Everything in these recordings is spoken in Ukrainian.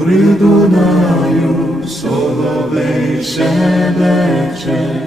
при Дунаю соловей шебече,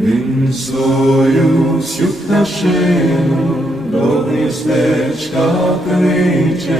він свою всю пташину до гніздечка кличе.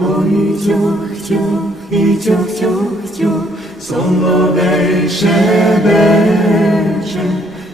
Ой, тьох, тьох, і тьох, тьох, тьох, соловей шебече,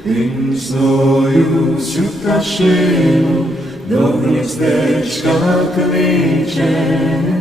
він свою всю пташину до гніздечка кличе.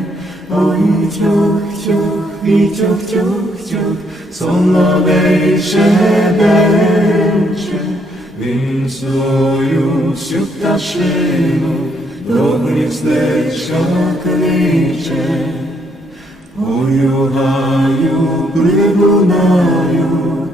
Ой, тьох, тьох, і тьох, тьох, тьох, соловей шебече, він свою всю пташину до гніздечка кличе. Ой, у гаю прибунаю,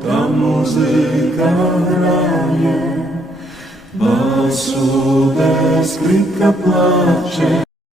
там музика грає, басове скрипка плаче.